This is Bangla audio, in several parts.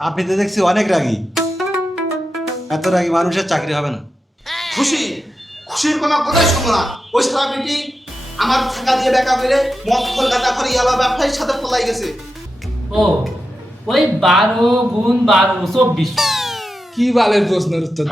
আপনি তো দেখছি অনেক রাগী। এত রাগী মানুষের চাকরি হবে না। খুশি? খুশির কোনো কথাই শোনো না। ওই সারা বেটি আমার টাকা দিয়ে বেকা করে মদ খোল গাঁদা করে ইয়াবা ব্যবসায়ীর সাথে পলাই গেছে। ও ওই বারো গুণ বারো চব্বিশ কি বালের প্রশ্নের উত্তর?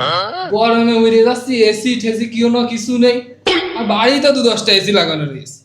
গরমে উড়ে যাচ্ছি এসি ঠেসি কি না কিছু নেই। আর বাড়িতে দু দশটা এসি লাগানো রয়েছে।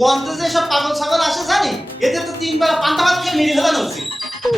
ওয়ান্তে যে সব পাগল ছাগল আসে জানি? এদের তো তিন বেলা পান্তা ভাত খেয়ে মেরে ফেলানো উচিত। আপনার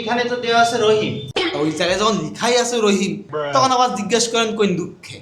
এখানে তো দেওয়া আছে রহিম। ওই জায়গায় যখন লিখাই আছে রহিম, তখন আবার জিজ্ঞেস করেন কোন দুঃখে।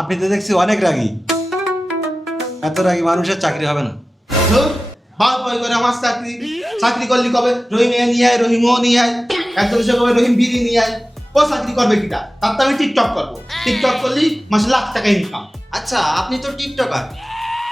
আপনি তো দেখছি অনেক রাগী। এত রাগী মানুষের চাকরি হবে না। বাল পয় করে আমার চাকরি। চাকরি করলি কবে? রহিম এ নিয়ে আয় রহিমও নিয়ে আয় একজন সে কবে? রহিম বিড়ি নিয়ে আয়। ও চাকরি করবে কিটা? তার তো আমি টিকটক করব। টিকটক করলি মাসে লাখ টাকা ইনকাম আচ্ছা আপনি তো টিকটকার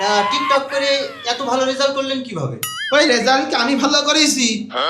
তা টিকটক করে এত ভালো রেজাল্ট করলেন কীভাবে? ওই রেজাল্ট আমি ভালো করেছি?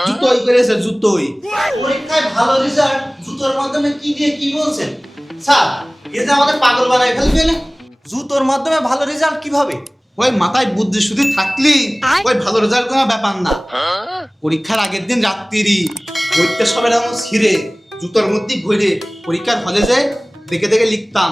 জুতোই করেছে জুতোই। পরীক্ষায় ভালো রেজাল্ট জুতোর মাধ্যমে কি দিয়ে কি বলছেন? স্যার এ যে আমাদের পাগল বানায় ফেলবে না? জুতোর মাধ্যমে ভালো রেজাল্ট কীভাবে? ওই মাথায় বুদ্ধি শুধু থাকলি ওই ভালো রেজাল্ট কোনো ব্যাপার না। পরীক্ষার আগের দিন রাত্রি বইতে সবের এমন ছিঁড়ে জুতোর মধ্যে ভরে পরীক্ষার হলে যে দেখে দেখে লিখতাম।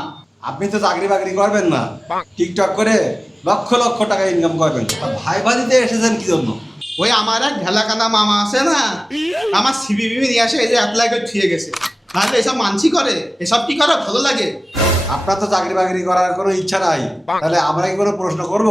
আপনি তো চাকরি বাকরি করবেন না। টিকটক করে লক্ষ লক্ষ টাকা ইনকাম করবেন। ভাই বাড়িতে এসেছেন কি জন্য? ওই আমার এক ঢেলাকানা মামা আছে না আমার সিবি বিবি নিয়ে আসে এই যে অ্যাপ্লাই করে থুয়ে গেছে। তাহলে এসব মানছি করে? এসব কি করে? ভালো লাগে। আপনার তো চাকরি বাকরি করার কোনো ইচ্ছা নাই। তাহলে আমরা কি কোনো প্রশ্ন করব?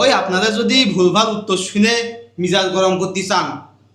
ওই আপনারা যদি ভুলভাল উত্তর শুনে মিজাজ গরম করতে চান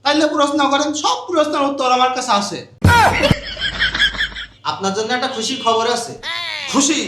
তাহলে প্রশ্ন করেন সব প্রশ্নের উত্তর আমার কাছে আছে আপনার জন্য একটা খুশির খবর আছে। খুশি?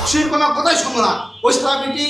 খুশির কোনো কথাই শোনো না। ওই সারা বেটি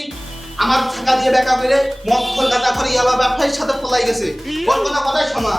আমার থাকা দিয়ে বেকা করে মদ গাঁদা করে ইয়াবা ব্যবসায়ীর সাথে পলাই গেছে। ওর কোনো কথাই শোনো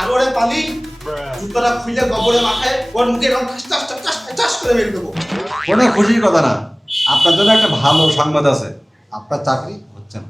আর ওরে পালি জুতোটা খুলে গোবরে মাথায় ওর মুখে এরকম ঠাস ঠাস ঠাস ঠাস ঠাস করে মেরে দেবো কোনো খুশির কথা না। আপনার জন্য একটা ভালো সংবাদ আছে। আপনার চাকরি হচ্ছে না।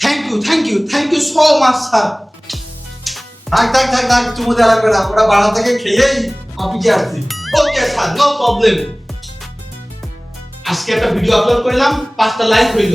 Thank you thank you thank you so much sir থাক থাক থাক থাক চুমু দেওয়া লাগবে না। ওরা বাড়া থেকে খেয়েই অফিসে আসছি। ওকে স্যার নো প্রবলেম আজকে একটা ভিডিও আপলোড করলাম পাঁচটা লাইক হইল।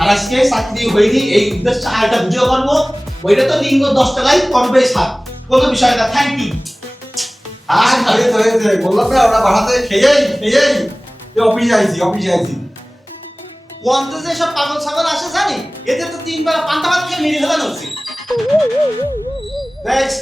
আর আজকে চাকরি হয়নি এই উদ্দেশ্যে আর একটা ভিডিও করব। ওইটা তো লিঙ্গ দশটা লাইক করবেই স্যার কোনো বিষয় না থ্যাংক ইউ আর হয়েছে হয়েছে বললাম না ওরা বাড়া খেয়েই খেয়েই অফিসে আইছি অফিসে আইছি। ওয়ান্তে যে সব পাগল ছাগল আসে জানি? এদের তো তিন বেলা পান্তা ভাত খেয়ে মেরে ফেলানো উচিত। নেক্সট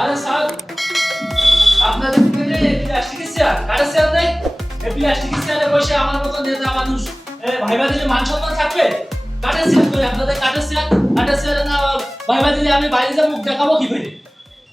আরে স্যার আপনাদের এখানে প্লাস্টিকের চেয়ার কাঠের চেয়ার নেই? প্লাস্টিকের চেয়ারে বসে আমার মতো নেতা মানুষ ভাইবা দিলে মান সম্মান থাকবে? কাঠের চেয়ার করে আপনাদের কাঠের চেয়ার কাঠের চেয়ারে না ভাইবা দিলে আমি বাইরে যা মুখ দেখাবো কি করে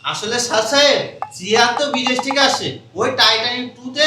আসলে স্যার সাহেব চেয়ার তো বিদেশ থেকে আসে। ওই টাইটানিক টুতে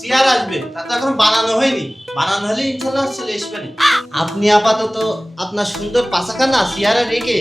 চেয়ার আসবে তা তো এখন বানানো হয়নি। বানানো হলে ইনশাল্লাহ চলে আসবে আপনি আপাতত আপনার সুন্দর পাশাখানা চেয়ারে রেখে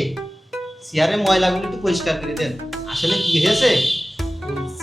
চেয়ারের ময়লাগুলো একটু পরিষ্কার করে দেন। আসলে কি হয়েছে?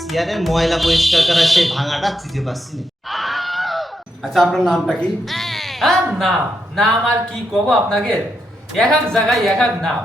চেয়ারের ময়লা পরিষ্কার করা সেই ভাঙাটা খুঁজে পাচ্ছি না। আচ্ছা আপনার নামটা কি? হ্যাঁ নাম নাম আর কি কব আপনাকে? এক এক জায়গায় এক এক নাম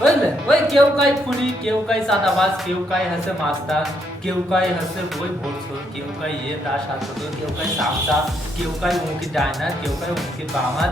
বুঝলেন? ওই কেউ কাই খুনি কেউ কাই চাঁদাবাজ কেউ কাই হাসে মাস্টার কেউ কাই হাসে বই ভরছর কেউ কাই এ তার সাথে কেউ কাই সামসা কেউ কাই উমকি ডাইনার কেউ কাই উমকি বামার।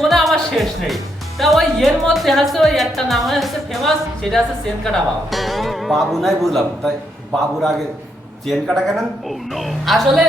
কোনো আমার শেষ নেই। তা ওই এর মধ্যে আছে ওই একটা নাম হচ্ছে ফেমাস সেটা হচ্ছে সেন কাটা বাবা। বাবু নাই বুঝলাম তাই বাবুর আগে চেন কাটা কেন আসলে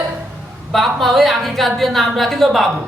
বাপ মা ওই আগেকার দিয়ে নাম রাখিল বাবু।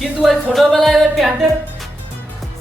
কিন্তু ওই ছোটবেলায় ওই প্যান্টের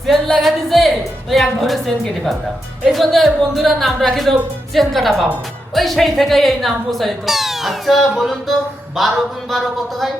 সেন লাগাতে যে ওই এক ধরে সেন কেটে ফেলতাম এই জন্য বন্ধুরা নাম রাখিল সেন কাটা বাবু ওই সেই থেকে এই নাম প্রচারিত আচ্ছা বলুন তো বারো গুণ বারো কত হয়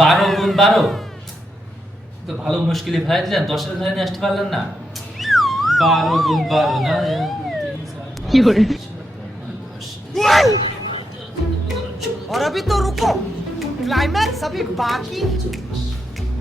বারো গুণ বারো তো ভালো মুশকিলে ভাই দিলেন দশের ঘরে নিয়ে আসতে পারলেন না বারো গুণ বারো না কি করে और अभी तो रुको क्लाइमैक्स अभी बाकी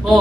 ও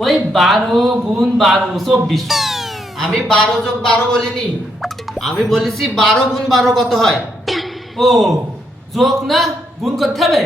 ওই বারো গুণ বারো চব্বিশ আমি বারো যোগ বারো বলিনি আমি বলেছি বারো গুণ বারো কত হয় ও যোগ না গুণ করতে হবে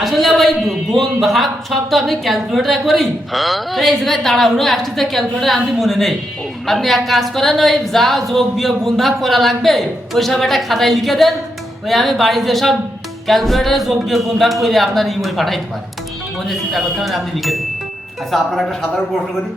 আসলে ওই গুণ ভাগ সব তো আপনি ক্যালকুলেটর করি তো এই জায়গায় তাড়াহুড়ো আসতে ক্যালকুলেটর আনতে মনে নেই আপনি এক কাজ করেন ওই যা যোগ বিয়োগ গুণ ভাগ করা লাগবে ওই সব একটা খাতায় লিখে দেন ওই আমি বাড়িতে সব ক্যালকুলেটরে যোগ বিয়োগ গুণ ভাগ করে আপনার ইমেল পাঠাইতে পারে। মনে চিন্তা করতে হবে আপনি লিখে দেন। আচ্ছা আপনার একটা সাধারণ প্রশ্ন করি।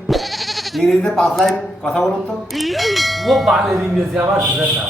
ইংরেজিতে পাঁচ লাইন কথা বলুন তো। ও বাংলার ইংরেজি আমার বুঝেন না।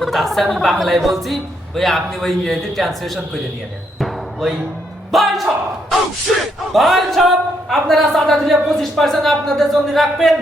ও তার সাথে আমি বাংলায় বলছি ওই আপনি ওই ইংরেজি ট্রান্সলেশন করে নিয়ে নেন। ওই ভাই সব আপনারা সাদা দিলে পঁচিশ পার্সেন্ট রাখবেন।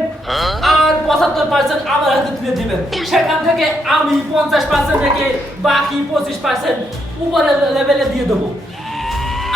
আর পঁচাত্তর পার্সেন্ট আমার হাতে তুলে দিবেন। সেখান থেকে আমি পঞ্চাশ পার্সেন্ট থেকে বাকি পঁচিশ পার্সেন্ট উপরের লেভেলে দিয়ে দেবো।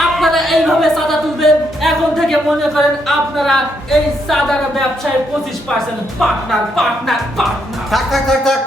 আপনারা এইভাবে চাঁদা তুলবেন। এখন থেকে মনে করেন আপনারা এই চাঁদার ব্যবসায় পঁচিশ পার্সেন্ট পার্টনার পার্টনার পার্টনার থাক থাক থাক থাক।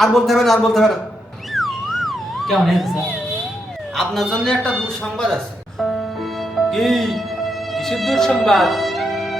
আর বলতে হবে না আর বলতে হবে না। কেমন হয়েছে স্যার? আপনার জন্য একটা দুঃসংবাদ আছে। কি কিসের দুঃসংবাদ?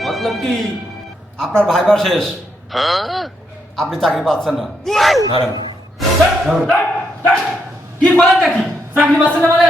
মতলব কি আপনার ভাইবা শেষ। আপনি চাকরি পাচ্ছেন না। ধরেন। কি বলেন নাকি চাকরি পাচ্ছে না মানে?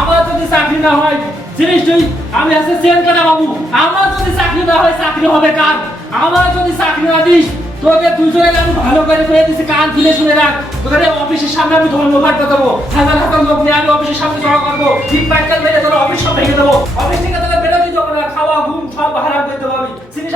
আমার যদি চাকরি না হয় জিনিস তুই আমি আছে সেন কাটা বাবু? আমার যদি চাকরি না হয় চাকরি হবে কার? আমার যদি চাকরি না দিস তোকে দুজনে আমি ভালো করে করে দিছি কান খুলে শুনে রাখ। তোকে অফিসের সামনে আমি ধর্মঘট দেবো। হাজার হাজার লোক নিয়ে আমি অফিসের সামনে জড়ো করব। ঠিক পাইকাল মেরে তোর অফিস সব ভেঙে দেবো। অফিস থেকে তোকে বেরোতে দেবো না খাওয়া ঘুম সব হারাম করে দেবো আমি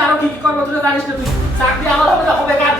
আরও কি কি করব তুই জানিস না তুই। চাকরি আমার হবে না হবে কার?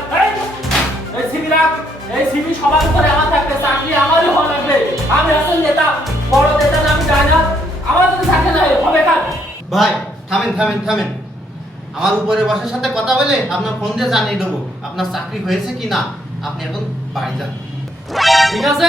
এই সিবি রাখ এই সিবি সবার উপরে আমার থাকবে চাকরি আমারই হওয়া লাগবে। আমি আসল নেতা বড় নেতা না আমি যাই না। আমার যদি চাকরি না হবে কার? ভাই থামেন থামেন থামেন। আমার উপরে বসের সাথে কথা বলে আপনার ফোন দিয়ে জানিয়ে দেবো আপনার চাকরি হয়েছে কি না আপনি এখন বাড়ি যান। ঠিক আছে?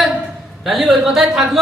তাহলে ওই কথাই থাকল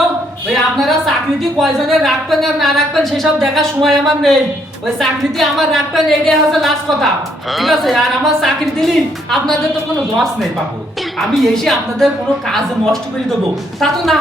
ওই আপনারা চাকরিটি কয়জনের রাখবেন আর না রাখবেন সেসব দেখার সময় আমার নেই। ওই চাকরিটি আমার রাখবেন এটাই হচ্ছে লাস্ট কথা। ঠিক আছে? আর আমার চাকরি দিলি আপনাদের তো কোনো লস নেই পাবো আমি এসে আপনাদের কোনো কাজ নষ্ট করে দেবো। তা তো না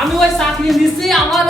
আমি ওই চাকরি নিচ্ছি আমার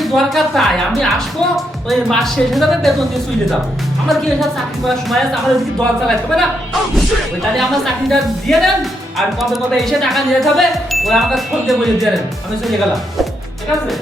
চাকরি দরকার তাই আমি আসব ওই মাস শেষ হয়ে যাবে বেতন দিয়ে চলে যাব। আমার কি এসব চাকরি করার সময় আছে? আমার এদিকে দল চালাতে হবে না? ওই তাহলে আমার চাকরিটা দিয়ে দেন আর কবে কবে এসে টাকা নিয়ে যাবে ওই আমাকে ফোন দিয়ে বলে দিয়ে দেন আমি চলে গেলাম। ঠিক আছে?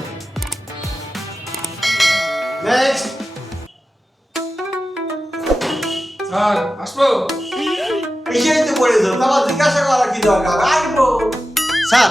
স্যার আসব? এসেই তো পড়ে যাও তারপর জিজ্ঞাসা করা কি দরকার? আসব। স্যার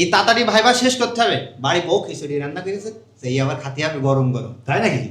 এই তাড়াতাড়ি ভাইবা শেষ করতে হবে। বাড়ি বউ খিচুড়ি রান্না করেছে, সেই আবার খাতে হবে গরম গরম। তাই নাকি?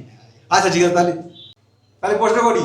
আচ্ছা ঠিক আছে, তাহলে তাহলে প্রশ্ন করি।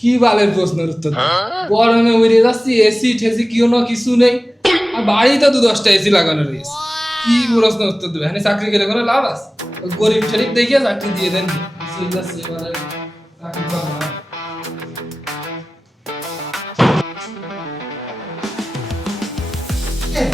কি বালের প্রশ্নের উত্তর? গরমে উড়ে যাচ্ছি এসি ঠেসি, কিও না কিছু নেই। আর বাড়িতে দু দশটা এসি লাগানো রয়েছে। কি প্রশ্ন উত্তর দেবে? এখানে চাকরি গেলে কোনো লাভ আছে? গরিব শরীফ দেখিয়ে চাকরি দিয়ে দেন চাকরি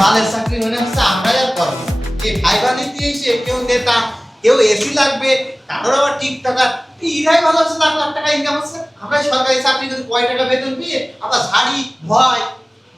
বালের চাকরি মনে হচ্ছে আমরাই আর করব। এই ভাইবা নিতে এসে কেউ নেতা কেউ এসি লাগবে কারোর আবার টিক টাকা ইরাই ভালো আছে লাখ লাখ টাকা ইনকাম আছে আমরা সরকারি চাকরি যদি কয় টাকা বেতন পেয়ে আবার শাড়ি ভয়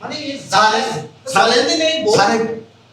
মানে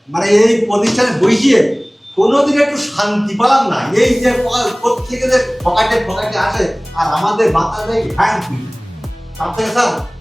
মানে এই প্রতিষ্ঠানে বসিয়ে কোনোদিন একটু শান্তি পেলাম না। এই যে প্রত্যেকে যে ফকাটে ফকাটে আসে আর আমাদের মাথা দেয় হ্যাঁ তার থেকে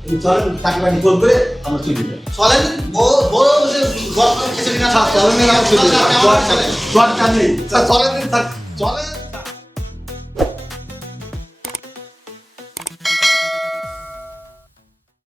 এই চলেন চাকরি বাকরি গোল করে আমরা চলে যাই। চলেন বড় বড় যে গরম খিচুড়ি না। চলেন। চলেন চলেন।